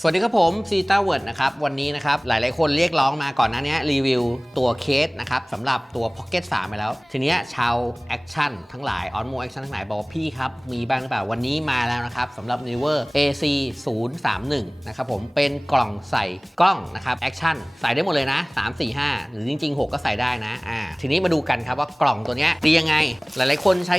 สวัสดีครับผมซีต้าเวิร์ดนะครับ วันนี้นะครับ หลายๆ คนเรียกร้องมาก่อนหน้านี้รีวิวตัวเคสนะครับสำหรับตัว Pocket 3 ไปแล้ว ทีนี้ชาวแอคชั่นทั้งหลายออนโมแอคชั่นทั้งหลายบอกว่าพี่ครับ มีบ้างหรือเปล่า วันนี้มาแล้วนะครับสำหรับ n e w e r AC 0 3 1นะครับผมเป็นกล่องใส่กล้องนะครับแอคชั่นใส่ได้หมดเลยนะ 3 4 5 หรือจริง ๆ 6 ก็ใส่ได้นะอ่าทีนี้มาดูกันครับว่ากล่องตัวนี้ดียังไง หลายๆ คนใช้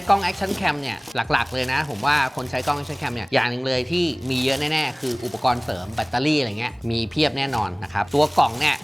กล้องแอคชั่นแคมเนี่ยหลักๆ เลยนะ ผมว่าคนใช้กล้องแอคชั่นแคมเนี่ยอย่างหนึ่งเลยที่มีเยอะแน่ๆคืออุปกรณ์เสริมแบตเตอรี่อะไรเงี้ยมีเพียบแน่นอนนะครับตัวกล่องเนี่ย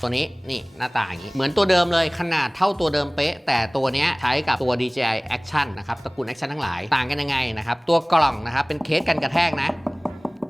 ตัวนี้นี่หน้าตาอย่างนี้ เหมือนตัวเดิมเลยขนาดเท่าตัวเดิมเป๊ะ แต่ตัวเนี้ยใช้กับตัว DJI Action นะครับตระกูล Action ทั้งหลายต่างกันยังไงนะครับตัวกล่องนะครับเป็นเคสกันกระแทกนะ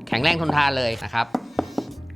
แข็งแรงทนทานเลยนะครับ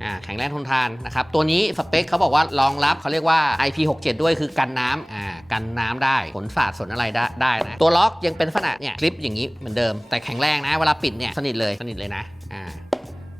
อ่าแข็งแรงทนทานนะครับ ตัวนี้สเปคเขาบอกว่ารองรับเขาเรียกว่า IP67 ด้วยคือกันน้ำอ่ากันน้ำได้ฝนสาดฝนอะไรได้ได้นะ ตัวล็อกยังเป็นลักษณะเนี่ยคลิปอย่างนี้เหมือนเดิม แต่แข็งแรงนะ เวลาปิดเนี่ยสนิทเลยสนิทเลยนะอ่า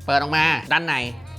เปิดออกมาด้านใน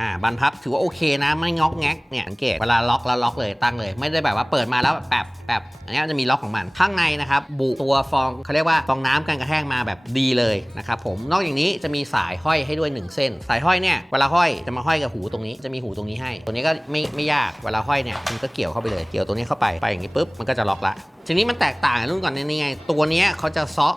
อ่าบานพับถือว่าโอเคนะไม่งอกแงกเนี่ยสังเกตเวลาล็อกแล้วล็อกเลยตั้งเลย ไม่ได้แบบว่าเปิดมาแล้วแบบแบบอันนี้จะมีล็อกของมันข้างในนะครับบุตัวฟองเขาเรียกว่าฟองน้ำกันกระแทกมาแบบดีเลยนะครับผมนอกจากนี้จะมีสายห้อยให้ด้วย 1 เส้น สายห้อยเนี่ยเวลาห้อยจะมาห้อยกับหูตรงนี้จะมีหูตรงนี้ให้ ตัวนี้ก็ไม่ไม่ยากเวลาห้อยเนี่ยมันก็เกี่ยวเข้าไปเลยเกี่ยวตัวนี้เข้าไปไปอย่างนี้ปุ๊บมันก็จะล็อกละทีนี้มันแตกต่างรุ่นก่อนนี่ไง ตัวนี้เขาจะซาะ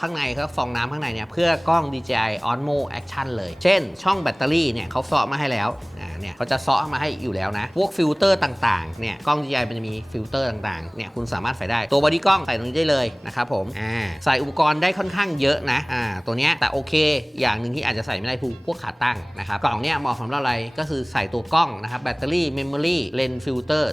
ข้างในเขาฟองน้ำข้างในเนี่ยเพื่อกล้อง DJI Osmo Action เลย เช่น ช่องแบตเตอรี่เนี่ยเขาซาะมาให้แล้วอ่าเนี่ยเขาจะซาะมาให้อยู่แล้วนะ พวกฟิลเตอร์ต่างๆเนี่ยกล้อง DJI มันจะมีฟิลเตอร์ต่างๆเนี่ยคุณสามารถใส่ได้ตัวบอดี้กล้องใส่ตรงนี้ได้เลยนะครับผมอ่าใส่อุปกรณ์ได้ค่อนข้างเยอะนะอ่าตัวเนี้ยแต่โอเค อย่างหนึ่งที่อาจจะใส่ไม่ได้คือพวกขาตั้งนะครับกล่องเนี่ยเหมาะสำหรับอะไรก็คือใส่ตัวกล้องนะครับแบตเตอรี่เมมโมรี่เลนส์ฟิลเตอร์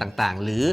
ต่างๆ หรือ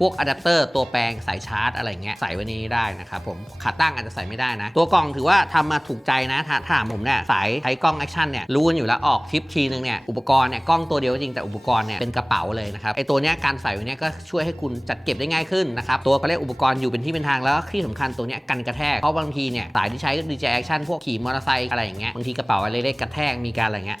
พวกอะแดปเตอร์ตัวแปลงสายชาร์จอะไรเงี้ยใส่ไว้นี้ได้นะครับผมขาตั้งอาจจะใส่ไม่ได้นะ ตัวกล่องถือว่าทำมาถูกใจนะถ้าถามผมเนี่ยสายใช้กล้องแอคชั่นเนี่ยรู้กันอยู่แล้วออกทริปทีนึงเนี่ยอุปกรณ์เนี่ยกล้องตัวเดียวจริงแต่อุปกรณ์เนี่ยเป็นกระเป๋าเลยนะครับไอตัวเนี้ยการใส่ไว้เนี่ยก็ช่วยให้คุณจัดเก็บได้ง่ายขึ้นนะครับตัวก็เรียกอุปกรณ์อยู่เป็นที่เป็นทางแล้วที่สำคัญตัวเนี้ยกันกระแทกเพราะบางทีเนี่ยสายที่ใช้ DJI Action พวกขี่มอเตอร์ไซค์อะไรอย่างเงี้ยบางทีกระเป๋าอะไรเล็กกระแทกมีการอะไรเงี้ย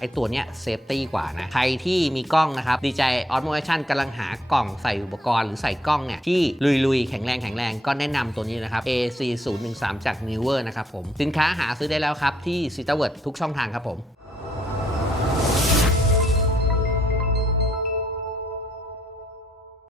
ไอตัวเนี้ยเซฟตี้กว่านะใครที่มีกล้องนะครับ DJI Osmo Action กำลังหากล่องใส่อุปกรณ์หรือใส่กล้องเนี่ยที่ลุยๆ แข็งแรงแข็งแรงก็แนะนำตัวนี้นะครับ AC 0 1 3จาก Newer นะครับผม สินค้าหาซื้อได้แล้วครับ ที่ c i t a w o r d ทุกช่องทางครับผม